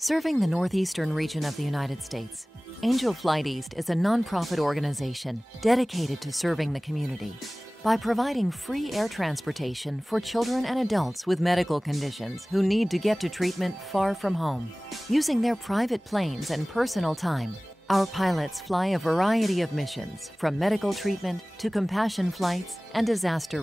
Serving the northeastern region of the United States, Angel Flight East is a nonprofit organization dedicated to serving the community. By providing free air transportation for children and adults with medical conditions who need to get to treatment far from home. Using their private planes and personal time, our pilots fly a variety of missions, from medical treatment to compassion flights and disaster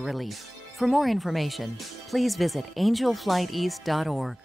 relief. For more information, please visit angelflighteast.org.